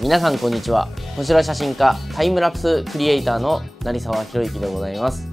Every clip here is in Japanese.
皆さんこんにちは。星空写真家タイムラプスクリエイターの成沢宏之でございます。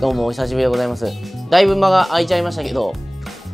どうもお久しぶりでございます。だいぶ間が空いちゃいましたけど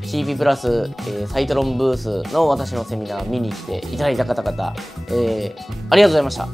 CP プラス、えー、サイトロンブースの私のセミナー見に来ていただいた方々、えー、ありがとうございました。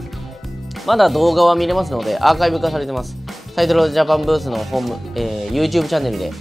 まだ動画は見れますのでアーカイブ化されてます。サイトロンジャパンブースのホーム、えー、YouTube チャンネルで、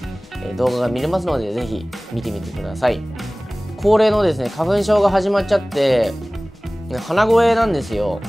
え動画が見れますのでぜひ見てみてください。恒例のですね花粉症が始まっちゃって鼻声なんですよ。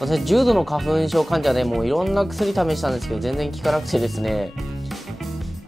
私重度の花粉症患者でもういろんな薬試したんですけど全然効かなくてですね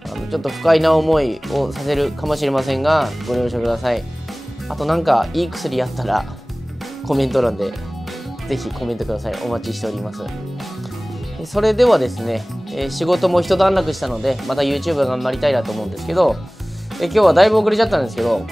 あのちょっと不快な思いをさせるかもしれませんがご了承ください。あとなんかいい薬あったらコメント欄でぜひコメントください。お待ちしております。それではですね、え仕事も一段落したのでまた YouTube 頑張りたいなと思うんですけどえ今日はだいぶ遅れちゃったんですけど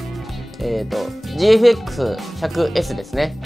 え、ー、と GFX100S ですね、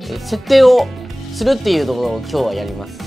え設定をするっていうところを今日はやります。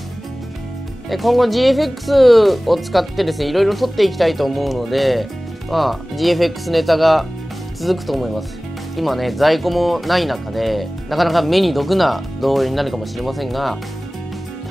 で今後 GFX を使ってですねいろいろ撮っていきたいと思うのでまあ GFX ネタが続くと思います。今ね在庫もない中でなかなか目に毒な動画になるかもしれませんが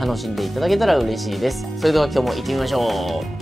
楽しんでいただけたら嬉しいです。それでは今日も行ってみましょう。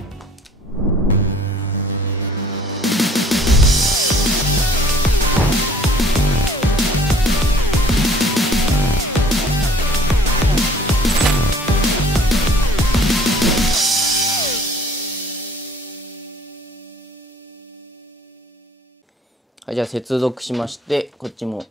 はい、じゃあ接続しまして、こっちも。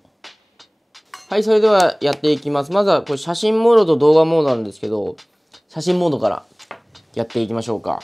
はい、それではやっていきます。まずはこれ写真モードと動画モードなんですけど、写真モードからやっていきましょうか。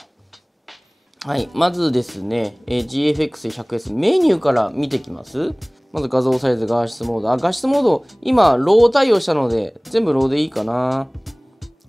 はい、まずですね、え、GFX100S メニューから見ていきます。まず画像サイズ、画質モード。あ、画質モード、今、ロー対応したので、全部ローでいいかな。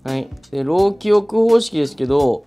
はい。で、ロー記憶方式ですけど、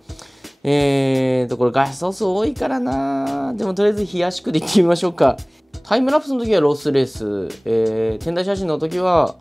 えーと、これ画質素数多いからなでもとりあえず冷やしくでいってみましょうか。タイムラプスの時はロスレス、えー、天体写真の時は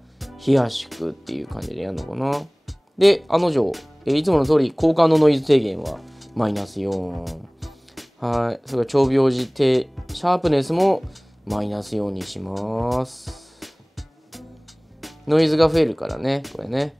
冷やしくっていう感じでやるのかな。で、あの定、えー、いつもの通り交換のノイズ低減はマイナス4。はい。それから長秒時低、シャープネスもマイナス4にします。ノイズが増えるからね、これね。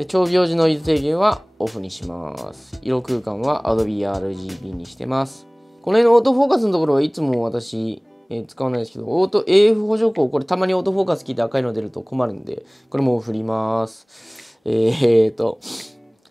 で長秒時ノイズ制限はオフにします。色空間は Adobe RGB にしてます。この辺のオートフォーカスのところはいつも私、えー、使わないですけど、オート AF 補助項、これたまにオートフォーカス聞いて赤いの出ると困るんで、これも振ります。えーと、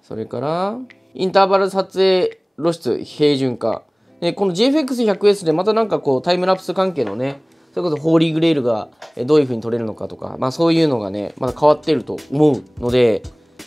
それから、インターバル撮影露出平準化。でこの GFX100S でまたなんかこうタイムラプス関係のね、それこそホーリーグレールがどういう風に撮れるのかとか、まあそういうのがね、まだ変わってると思うので、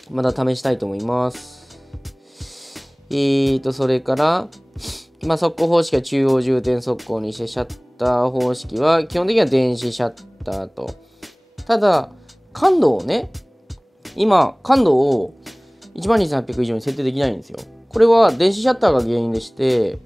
まだ試したいと思います。えーと、それから、まあ、速攻方式は中央重点速攻にして、シャッター方式は基本的には電子シャッターと。ただ、感度をね、今、感度を12800以上に設定できないんですよ。これは電子シャッターが原因でして、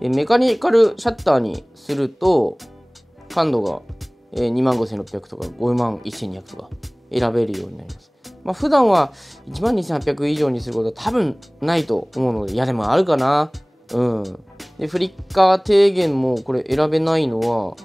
メカニカルシャッターにすると、感度が25600とか51200とか選べるようになります。まあ、普段は1万2800以上にすることは多分ないと思うので、いやでもあるかな。うん。で、フリッカー低減もこれ選べないのは、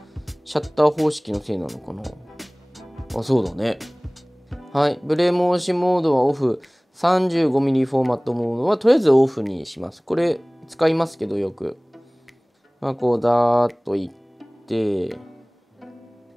シャッター方式のせいなのかな。あ、そうだね。はい。ブレモーシモードはオフ。35mm フォーマットモードはとりあえずオフにします。これ使いますけどよく。まあ、こうダーッといって、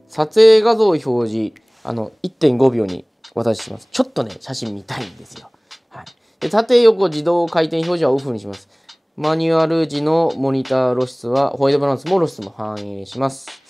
撮影画像表示、あの、1.5秒に渡しします。ちょっとね、写真見たいんですよ。はい、で縦横自動回転表示はオフにします。マニュアル時のモニター露出はホワイトバランスも露出も反映します。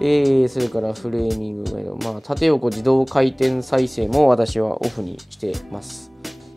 えー、それからフレーミングまあ、縦横自動回転再生も私はオフにしてます。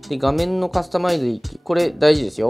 で、画面のカスタマイズ、これ大事ですよ。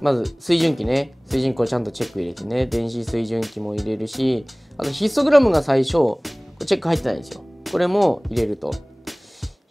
まず、水準器ね。水準器をちゃんとチェック入れてね。電子水準器も入れるし、あとヒストグラムが最初、チェック入ってないんですよ。これも入れると。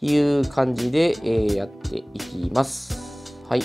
いう感じで、えー、やっていきます。はい。い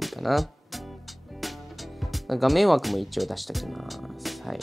いかな。画面枠も一応出しておきます。はい。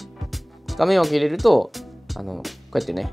画面枠入れると、あの、こうやってね、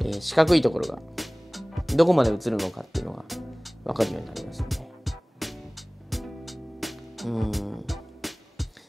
えー、四角いところが、どこまで映るのかっていうのが分かるようになりますね。うん。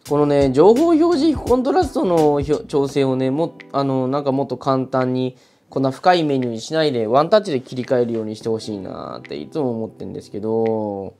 このね、情報表示コントラストの調整をね、もあのなんかもっと簡単にこんな深いメニューにしないでワンタッチで切り替えるようにしてほしいなっていつも思ってるんですけど。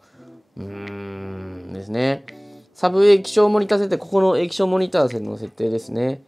うーんですね。サブ液晶モニター設定ここの液晶モニター設の設定ですね。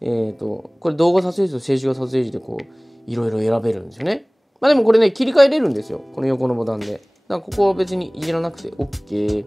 えっ、ー、とこれ動画撮影時と静止画撮影時でこういろいろ選べるんですよね。まあでもこれね切り替えれるんですよ。この横のボタンで。だからここは別にいじらなくて OK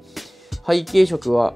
背景色は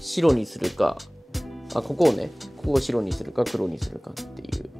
白にするかあここをねここを白にするか黒にするかっていう。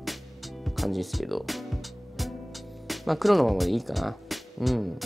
感じですけど。まあ黒のままでいいかな。うん。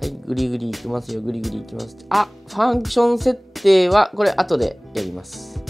はいグリグリいきますよ。グリグリいきますあファンクション設定はこれ後でやります。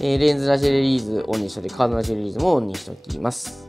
えー、レンズラジレリーズオンにしたりカードラジレリーズもオンにしておきます。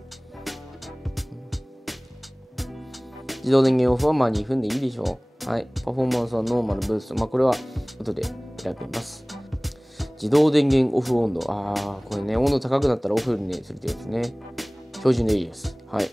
自動電源オフはまあ2分でいいでしょう。はい。パフォーマンスはノーマルブースト。まあこれは後で選べます。自動電源オフ温度。ああ、これね、温度高くなったらオフにするってやつね。標準でいいです。はい。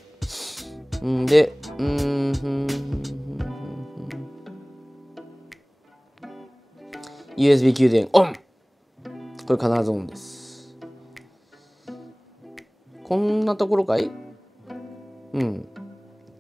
んで、うん、ふん、USB 給電オンこれ必ずオンです。こんなところかい？うん。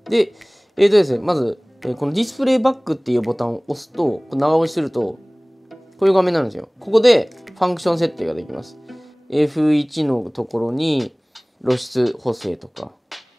で、えっ、ー、とですね、まず、このディスプレイバックっていうボタンを押すと、長押しすると、こういう画面なんですよ。ここでファンクション設定ができます。F1 のところに露出補正とか、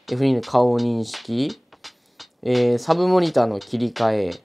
F2 の顔認識、えー、サブモニターの切り替え、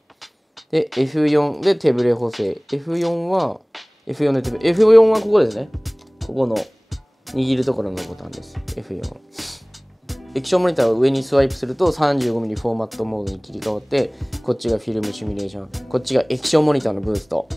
で、F4 で手ブレ補正。F4 は、F4 で手ブレ、F4 はここですね。ここの握るところのボタンです。F4。液晶モニターを上にスワイプすると 35mm フォーマットモードに切り替わってこっちがフィルムシミュレーションこっちが液晶モニターのブースト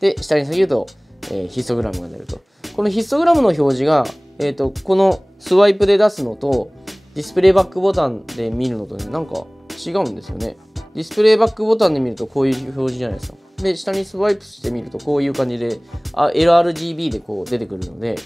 で下に下げると、えー、ヒストグラムが出ると。このヒストグラムの表示が、えーと、このスワイプで出すのとディスプレイバックボタンで見るのとねなんか違うんですよね。ディスプレイバックボタンで見るとこういう表示じゃないですか。で下にスワイプしてみるとこういう感じで LRGB でこう出てくるので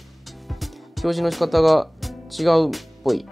表示の仕方が違うっぽい。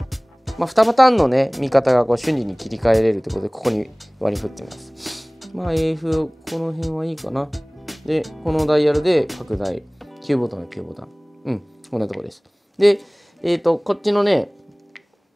まあ、2パターンのね見方がこう瞬時に切り替えれるということでここに割り振ってます。まあ AF この辺はいいかな。で、このダイヤルで拡大。9ボタンの9ボタン。うん、こんなところです。で、えっ、ー、と、こっちのね、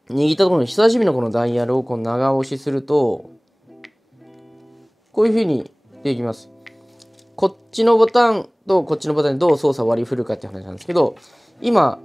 握ったところの人差し指のこのダイヤルをこう長押しすると、こういうふうにできます。こっちのボタンとこっちのボタンでどう操作割り振るかって話なんですけど、今、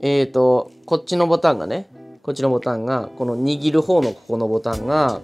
えっ、ー、と、こっちのボタンがね、こっちのボタンが、この握る方のここのボタンが、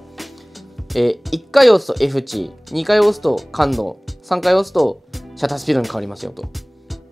えー、1回押すと F 値、2回押すと感度、3回押すとシャッタースピードに変わりますよと。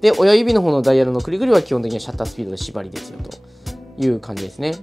で、親指の方のダイヤルのクリクリは基本的にはシャッタースピードで縛りですよという感じですね。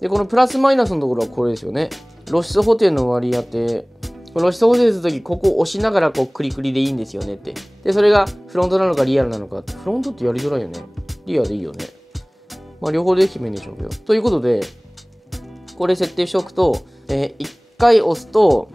で、このプラスマイナスのところはこれですよね。露出補定の割り当て。露出補定するとき、ここを押しながらこうクリクリでいいんですよねって。で、それがフロントなのかリアルなのかって。フロントってやりづらいよね。リアでいいよね。まあ、両方できてもいいんでしょうけど。ということで、これ設定しておくと、えー、1回押すと、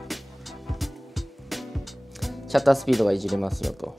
シャッタースピードがいじれますよと。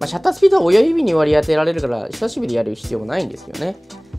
まあ、シャッタースピードは親指に割り当てられるから人差し指でやる必要もないんですよね。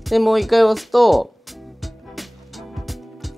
で、もう一回押すと、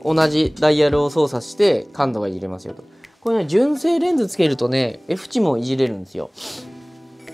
同じダイヤルを操作して感度がいじれますよと。これね、純正レンズつけるとね、F 値もいじれるんですよ。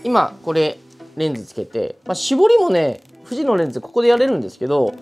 今、これ、レンズつけて、まあ、絞りもね、富士のレンズここでやれるんですけど、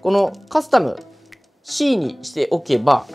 このカスタム C にしておけば、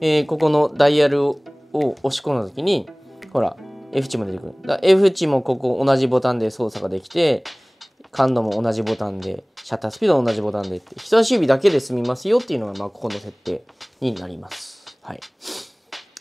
えー、ここのダイヤルをを押し込んだ時にほら F 値も出てくる。だ F 値もここ同じボタンで操作ができて感度も同じボタンでシャッタースピードも同じボタンでって人差し指だけで済みますよっていうのがまあここの設定になります。はい。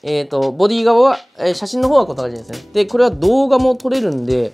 えっ、ー、とボディ側は、えー、写真の方はこんな感じですね。でこれは動画も撮れるんで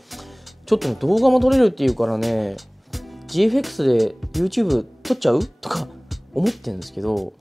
ちょっとね動画も撮れるっていうからね GFX で YouTube 撮っちゃう？とか思ってるんですけど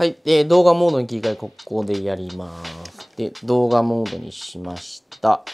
はい。で、動画モードに切り替え、ここでやります。で、動画モードにしました。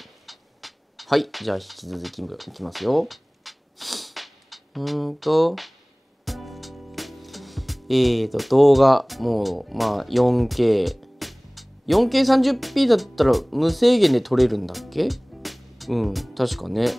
はい。じゃあ、引き続きいきますよ。うんと、えーと、動画モード、まあ、4K。4K30p だったら無制限で撮れるんだっけ？うん、確かね。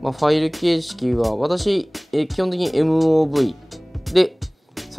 まあ、ファイル形式は、私、え基本的に MOV で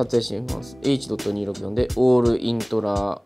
撮影してみます。H.264 で、オールイントラ。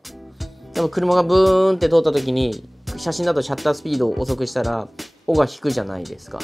でも車がブーンって通った時に、写真だとシャッタースピードを遅くしたら、音が引くじゃないですか。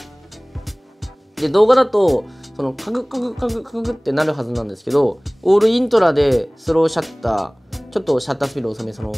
で動画だとそのカクカクカクカクってなるはずなんですけどオールイントラでスローシャッターちょっとシャッタースピードを遅めその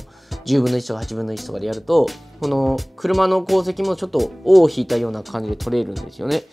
10分の1とか8分の1とかでやるとこの車の鉱石もちょっと尾を引いたような感じで撮れるんですよね。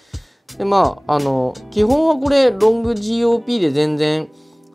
でまああの基本はこれロング GOP で全然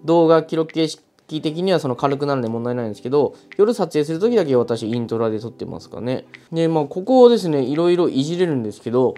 動画記録形式的にはその軽くなるんで問題ないんですけど夜撮影する時だけ私イントラで撮ってますかね。でまあここをですねいろいろいじれるんですけど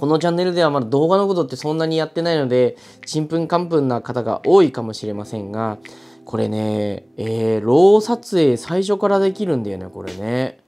このチャンネルではまだ動画のことってそんなにやってないので、ちんぷんかんぷんな方が多いかもしれませんが、これね、えー、ロー撮影最初からできるんだよね、これね。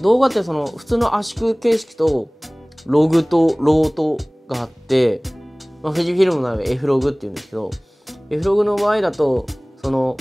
動画ってその普通の圧縮形式とログとローとがあって、まあ、富士フィルムの F ログっていうんですけど、F ログの場合だと、その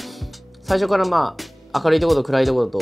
最初からまあ明るいところと暗いところと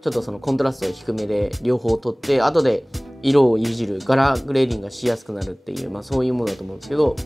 ちょっとそのコントラストを低めで両方取って後で色をいじるカラーグレーディングがしやすくなるっていう、まあ、そういうものだと思うんですけど、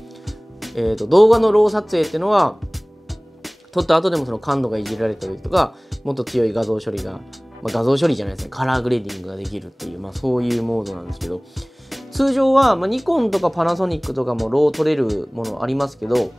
えーと、動画の RAW 撮影っていうのは撮った後でもその感度がいじられたりとかもっと強い画像処理が、まあ、画像処理じゃないですねカラーグレーディングができるっていう、まあ、そういうモードなんですけど通常は、まあ、ニコンとかパナソニックとかも RAW 撮れるものありますけど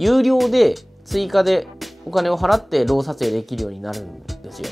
有料で追加でお金を払って RAW 撮影できるようになるんですよ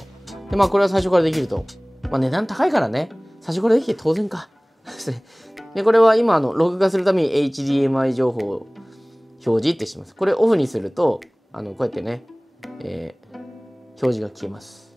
でまあこれは最初からできると、まあ、値段高いからね最初からできて当然か。で、これは今、あの、録画するために HDMI 情報を表示ってします。これオフにすると、あの、こうやってね、えー、表示が消えます。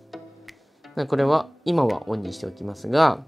これは、今はオンにしておきますが、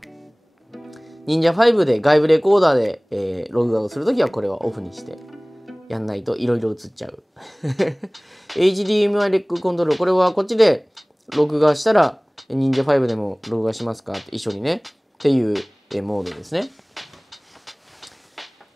忍者5で外部レコーダーで、えー、録画をするときはこれはオフにしてやんないといろいろ映っちゃう。HDMI レックコントロール、これはこっちで録画したら忍者5でも録画しますか？って一緒にねっていうモードですね。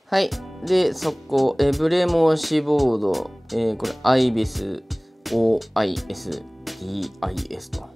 はい。で、そこ、えブレモーシーボード、えー、これ、IBIS、OIS、DIS と。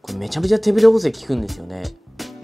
これめちゃめちゃ手ブレ補正効くんですよね。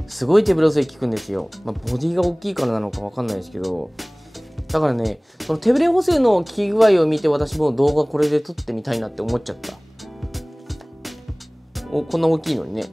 すごい手ブレ補正効くんですよ。まあ、ボディが大きいからなのかわかんないですけど、だからね、その手ブレ補正の効き具合を見て私も動画これで撮ってみたいなって思っちゃった。おこんな大きいのにね。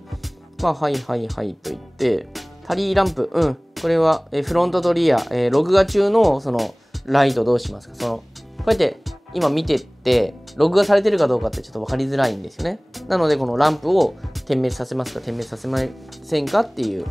まあ、はいはいはいと言って、タリーランプ、うん、これは、えフロントとリア、え、録画中のそのライトどうしますかその、こうやって今見てって、録画されてるかどうかってちょっと分かりづらいんですよね。なので、このランプを点滅させますか、点滅させませんかっていう、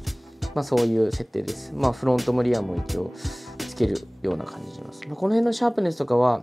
まあそういう設定です。まあフロントもリアも一応けるような感じします。まあ、この辺のシャープネスとかは、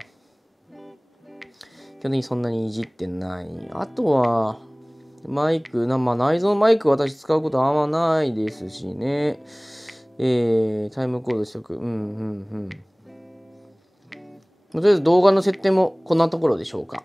基本的にそんなにいじってない。あとは、マイク、まあ、内蔵マイク私使うことあんまないですしね。えー、タイムコード取得。うん、うん、うん。とりあえず動画の設定もこんなところでしょうか。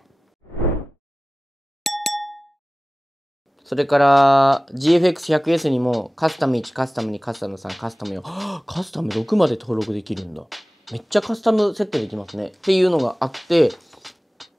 それから GFX100S にもカスタム1、カスタム2、カスタム3、カスタム4。カスタム6まで登録できるんだ。めっちゃカスタム設定できますね。っていうのがあって、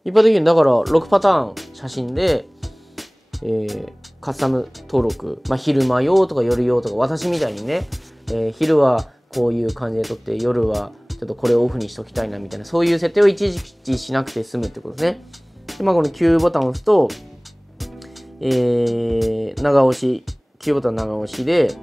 一般的にだから6パターン写真でえー、カスタム登録、まあ、昼間用とか夜用とか私みたいにね、えー、昼はこういう感じで撮って夜はちょっとこれをオフにしときたいなみたいなそういう設定をいちいちしなくて済むってことですねで、まあ、この Q ボタンを押すと、えー、長押し Q ボタン長押しで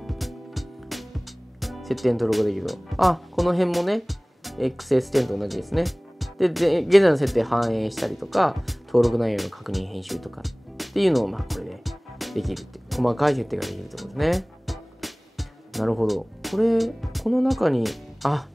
設定に登録できると。あこの辺もね XS10 と同じですね。でで現在の設定反映したりとか登録内容の確認編集とかっていうのをまあこれでできるって細かい設定ができるってことですね。なるほど。これこの中にあ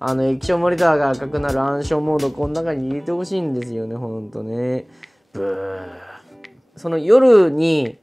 あの液晶モニターが赤くなる暗証モードこの中に入れてほしいんですよねほんとね。その夜に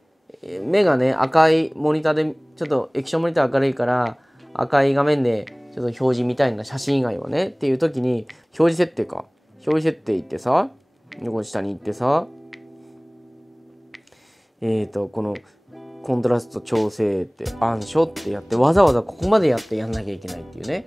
目がね赤いモニターでちょっと液晶モニター明るいから赤い画面でちょっと表示みたいな写真以外はねっていう時に表示設定か。表示設定いってさでこ下に行ってさえっ、ー、とこのコントラスト調整って暗所ってやってわざわざここまでやってやんなきゃいけないっていうね。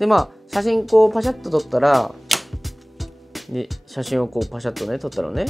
でまあ写真こうパシャッと撮ったらで写真をこうパシャッとね撮ったらね。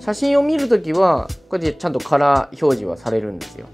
写真を見るときはこうやってちゃんとカラー表示はされるんですよ。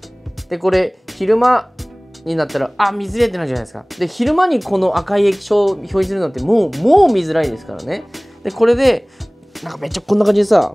でこれ昼間になったらあ見づれってなるじゃないですか。で昼間にこの赤い液晶を表示するのってもうもう見づらいですからね。でこれでなんかめっちゃこんな感じでさ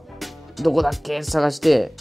どこだっけ探して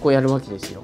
こうやるわけですよ。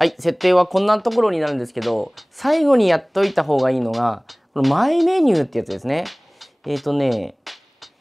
はい設定はこんなところになるんですけど最後にやっといた方がいいのがこのマイメニューってやつですね。えっ、ー、とね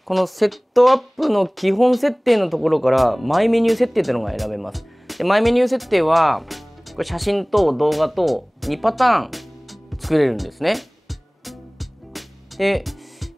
このセットアップの基本設定のところからマイメニュー設定っていうのが選べます。でマイメニュー設定はこれ写真と動画と2パターン作れるんですね。で、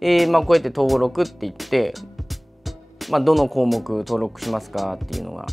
えー、まあこうやって登録って言って、まあ、どの項目登録しますかっていうのが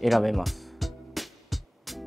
選べます。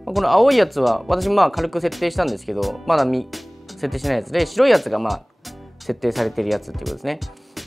この青いやつは私まあ軽く設定したんですけどまだ設定してないやつで白いやつがまあ設定されてるやつっていうことですね。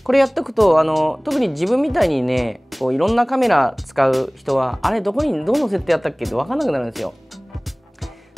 これやっとくとあの特に自分みたいにねこういろんなカメラ使う人はあれどこにどの設定やったっけって分かんなくなるんですよ。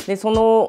でその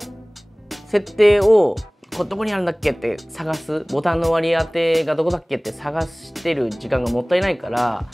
設定をこどこにあるんだっけって探す。ボタンの割り当てがどこだっけって探してる時間がもったいないから、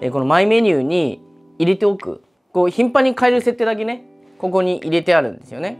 えこのマイメニューに入れておく。こう頻繁に変える設定だけね。ここに入れてあるんですよね。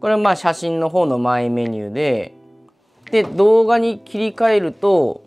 これはまあ写真の方のマイメニューでで動画に切り替えると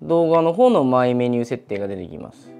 動画の方のマイメニュー設定が出てきます。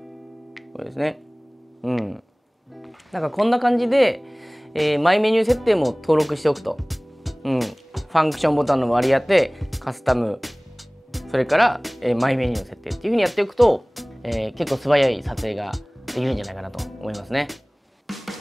これですね。うん。なんかこんな感じでえー、マイメニュー設定も登録しておくと、うん、ファンクションボタンの割り当てカスタムそれから、えー、マイメニューの設定っていうふうにやっておくと、えー、結構素早い撮影ができるんじゃないかなと思いますね。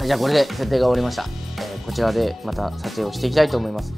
じゃあこれで設定が終わりました、えー、こちらでまた撮影をしていきたいと思います。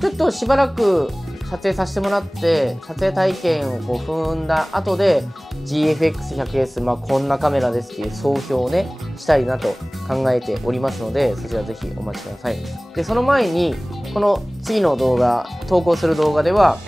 ちょっとしばらく撮影させてもらって撮影体験をこう踏んだ後で GFX100S、まあ、こんなカメラですっていう総評をねしたいなと考えておりますのでそちらぜひお待ちください。でその前にこの次の動画投稿する動画では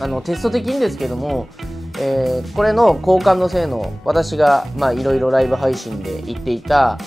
あのテスト的にですけども、えー、これの交換の性能私がいろいろライブ配信で言っていた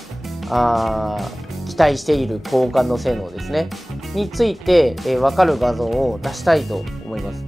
あ期待している交換の性能ですね。について、えー、分かる画像を出したいと思います。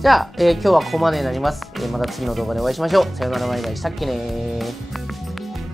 じゃあ、えー、今日はここまでになります、えー、また次の動画でお会いしましょう。さよならバイバイ。したっけね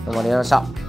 どうもありがとうございました。